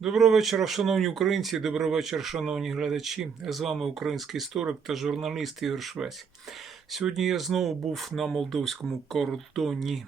Доброго вечора, шановні українці, доброго вечора, шановні глядачі. З вами український історик та журналіст Ігор Швець. Сьогодні я знову був на молдовському кордоні.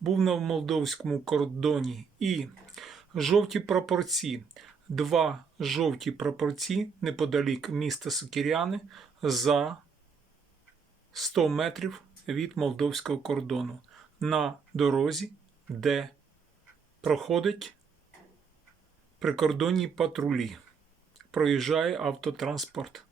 Був на молдовському кордоні і жовті прапорці. Два жовті прапорці неподалік міста Сокіряни за 100 метрів від молдовського кордону на дорозі, де проходить прикордонні патрулі. Проїжджає автотранспорт.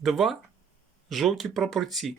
Два жовті прапорці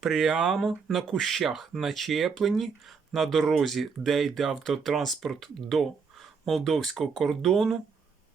прямо на кущах начеплені на дорозі, де йде автотранспорт до молдовського кордону.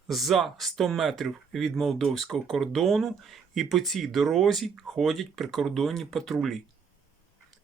За 100 метрів від молдовського кордону, і по цій дорозі ходять прикордонні патрулі.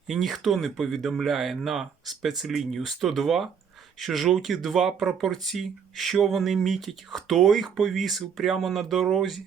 І ніхто не повідомляє на спецлінію 102, що жовті два прапорці, що вони мітять, хто їх повісив прямо на дорозі.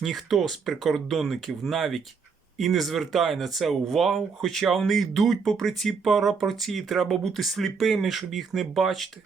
Ніхто з прикордонників навіть і не звертає на це увагу, хоча вони йдуть попри ці прапорці, і треба бути сліпими, щоб їх не бачити.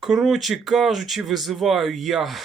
Коротше кажучи, визиваю я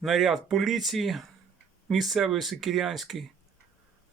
наряд поліції місцевої Сикірянської,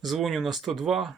дзвоню на 102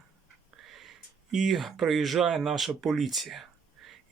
і приїжджає наша поліція.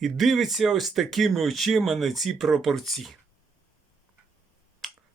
І дивиться ось такими очима на ці прапорці.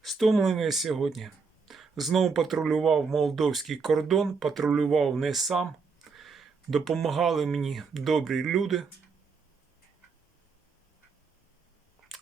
Стомлений сьогодні. Знову патрулював молдовський кордон, патрулював не сам. Допомагали мені добрі люди.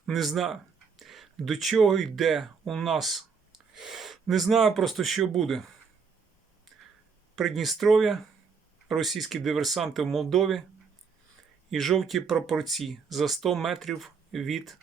Не знаю, до чого йде у нас. Не знаю просто, що буде. Придністров'я, російські диверсанти в Молдові і жовті прапорці за 100 метрів від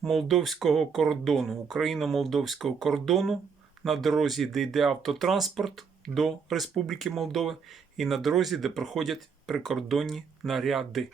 молдовського кордону, Україно-молдовського кордону на дорозі, де йде автотранспорт до Республіки Молдови, і на дорозі, де проходять прикордонні наряди.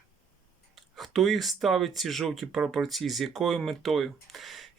Хто їх ставить, ці жовті прапорці, з якою метою?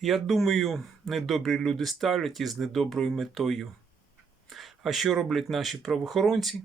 Я думаю, недобрі люди ставлять із недоброю метою. А що роблять наші правоохоронці?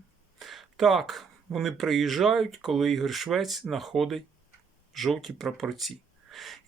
Так, вони приїжджають, коли Ігор Швець знаходить жовті прапорці.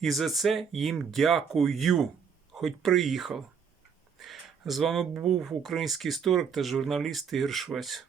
І за це їм дякую, хоч приїхали. З вами був український історик та журналіст Ігор Швець.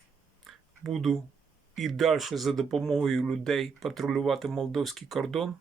Буду і далі за допомогою людей патрулювати молдовський кордон.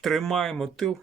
Тримаємо тил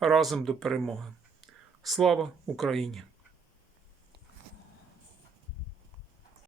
разом до перемоги. Слава Україні!